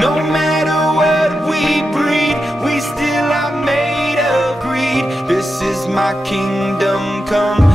No matter what we breed We still are made of greed. This is my kingdom come.